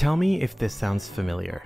Tell me if this sounds familiar.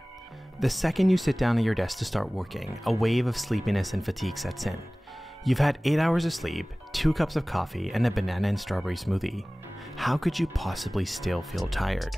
The second you sit down at your desk to start working, a wave of sleepiness and fatigue sets in. You've had 8 hours of sleep, 2 cups of coffee, and a banana and strawberry smoothie. How could you possibly still feel tired?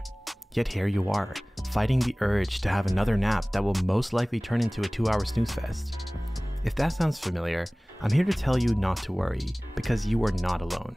Yet here you are, fighting the urge to have another nap that will most likely turn into a 2 hour snooze fest. If that sounds familiar, I'm here to tell you not to worry, because you are not alone.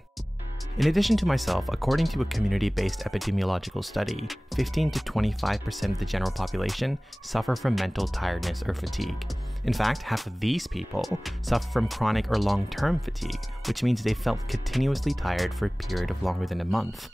In addition to myself, according to a community-based epidemiological study, 15 to 25% of the general population suffer from mental tiredness or fatigue. In fact, half of these people suffer from chronic or long-term fatigue, which means they felt continuously tired for a period of longer than a month.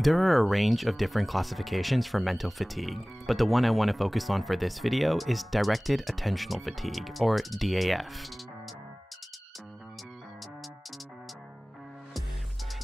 There are a range of different classifications for mental fatigue, but the one I want to focus on for this video is Directed Attentional Fatigue, or DAF.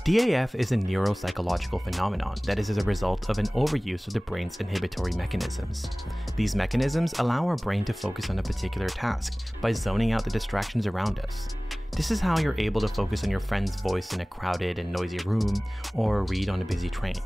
DAF is a neuropsychological phenomenon that is as a result of an overuse of the brain's inhibitory mechanisms. These mechanisms allow our brain to focus on a particular task by zoning out the distractions around us. This is how you're able to focus on your friend's voice in a crowded and noisy room or read on a busy train.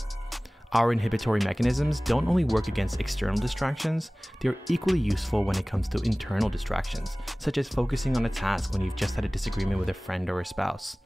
Our inhibitory mechanisms don't only work against external distractions, they're equally useful when it comes to internal distractions, such as focusing on a task when you've just had a disagreement with a friend or a spouse.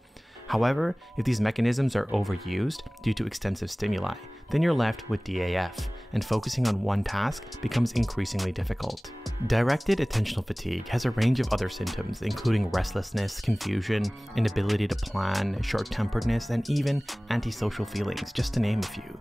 However, if these mechanisms are overused due to extensive stimuli, then you're left with DAF, and focusing on one task becomes increasingly difficult. Directed attentional fatigue has a range of other symptoms, including restlessness, confusion, inability to plan, short-temperedness, and even antisocial feelings, just to name a few.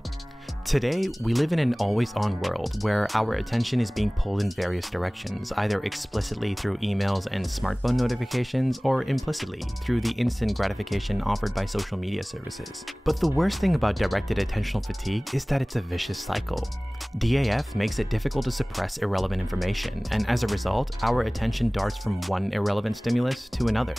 Today, we live in an always on world where our attention is being pulled in various directions, either explicitly through emails and smartphone notifications or implicitly through the instant gratification offered by social media services. But the worst thing about directed attentional fatigue is that it's a vicious cycle. DAF makes it difficult to suppress irrelevant information, and as a result, our attention darts from one irrelevant stimulus to another.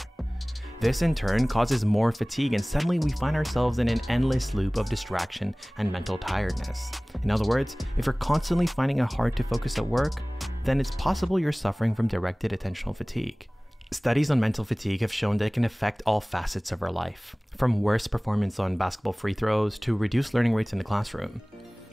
This in turn causes more fatigue and suddenly we find ourselves in an endless loop of distraction and mental tiredness. In other words, if you're constantly finding it hard to focus at work, then it's possible you're suffering from directed attentional fatigue. Studies on mental fatigue have shown that it can affect all facets of our life, from worse performance on basketball free throws to reduced learning rates in the classroom.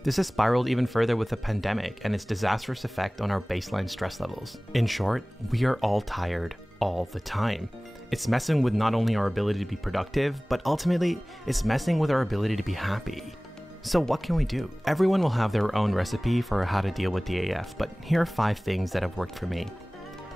This has spiraled even further with the pandemic and its disastrous effect on our baseline stress levels. In short, we are all tired all the time. It's messing with not only our ability to be productive, but ultimately, it's messing with our ability to be happy. So what can we do? Everyone will have their own recipe for how to deal with DAF, but here are 5 things that have worked for me.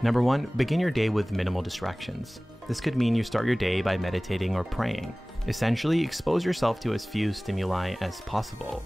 Number 1, begin your day with minimal distractions. This could mean you start your day by meditating or praying. Essentially, expose yourself to as few stimuli as possible.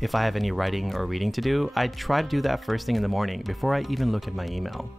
If I have any writing or reading to do, I try to do that first thing in the morning before I even look at my email.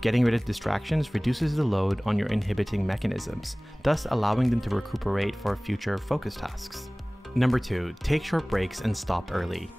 Getting rid of distractions reduces the load on your inhibiting mechanisms, thus allowing them to recuperate for future focus tasks. Number 2. Take short breaks and stop early.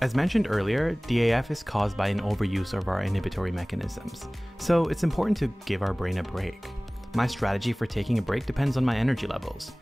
As mentioned earlier, DAF is caused by an overuse of our inhibitory mechanisms, so it's important to give our brain a break. My strategy for taking a break depends on my energy levels.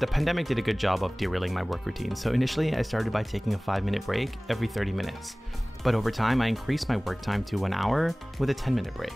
The pandemic did a good job of derailing my work routine, so initially I started by taking a 5 minute break every 30 minutes. But over time, I increased my work time to 1 hour with a 10 minute break.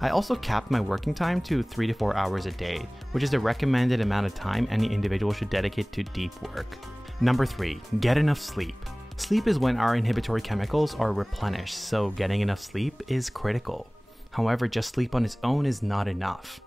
I also capped my working time to 3 to 4 hours a day, which is the recommended amount of time any individual should dedicate to deep work. Number 3. Get enough sleep. Sleep is when our inhibitory chemicals are replenished, so getting enough sleep is critical. However, just sleep on its own is not enough.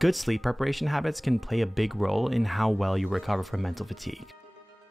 Good sleep preparation habits can play a big role in how well you recover from mental fatigue.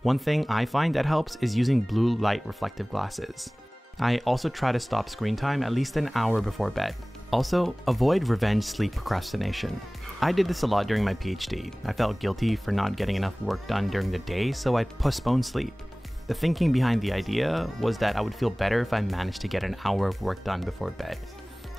One thing I find that helps is using blue light reflective glasses. I also try to stop screen time at least an hour before bed. Also, avoid revenge sleep procrastination. I did this a lot during my PhD. I felt guilty for not getting enough work done during the day, so I postponed sleep. The thinking behind the idea was that I would feel better if I managed to get an hour of work done before bed.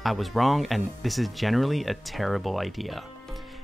I was wrong, and this is generally a terrible idea.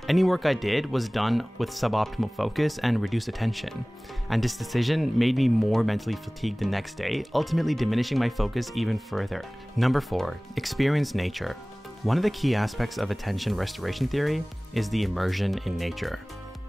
Any work I did was done with suboptimal focus and reduced attention, and this decision made me more mentally fatigued the next day, ultimately diminishing my focus even further. Number 4. Experience nature. One of the key aspects of attention restoration theory is the immersion in nature.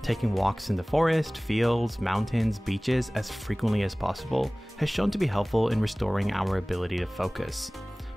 Taking walks in the forest, fields, mountains, beaches as frequently as possible has shown to be helpful in restoring our ability to focus.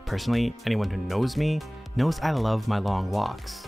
Personally, anyone who knows me knows I love my long walks.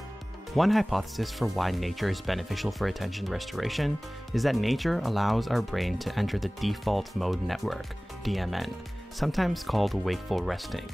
One hypothesis for why nature is beneficial for attention restoration is that nature allows our brain to enter the default mode network, DMN, sometimes called wakeful resting.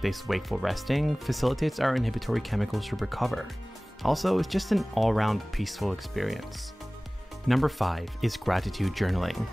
This wakeful resting facilitates our inhibitory chemicals to recover. Also, it's just an all round peaceful experience. Number five is gratitude journaling.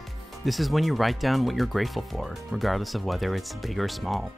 This is when you write down what you're grateful for, regardless of whether it's big or small.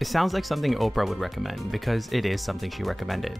It sounds like something Oprah would recommend because it is something she recommended,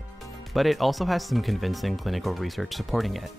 but it also has some convincing clinical research supporting it.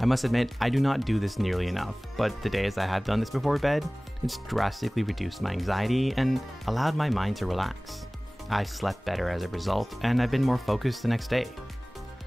I must admit, I do not do this nearly enough, but the days I have done this before bed, it's drastically reduced my anxiety and allowed my mind to relax. I slept better as a result, and I've been more focused the next day.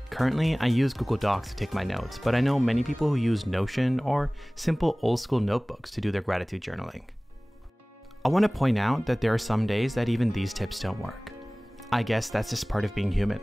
Currently, I use Google Docs to take my notes, but I know many people who use Notion or simple old school notebooks to do their gratitude journaling. I want to point out that there are some days that even these tips don't work. I guess that's just part of being human.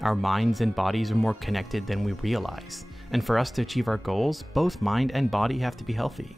Our minds and bodies are more connected than we realize, and for us to achieve our goals, both mind and body have to be healthy.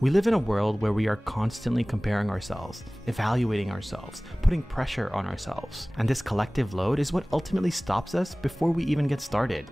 We live in a world where we are constantly comparing ourselves, evaluating ourselves, putting pressure on ourselves, and this collective load is what ultimately stops us before we even get started.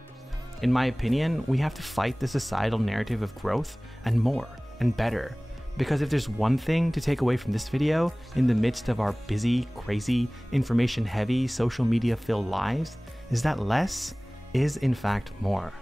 In my opinion, we have to fight the societal narrative of growth and more and better. Because if there's one thing to take away from this video, in the midst of our busy, crazy, information heavy, social media filled lives, is that less is in fact more.